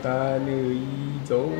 三六一走。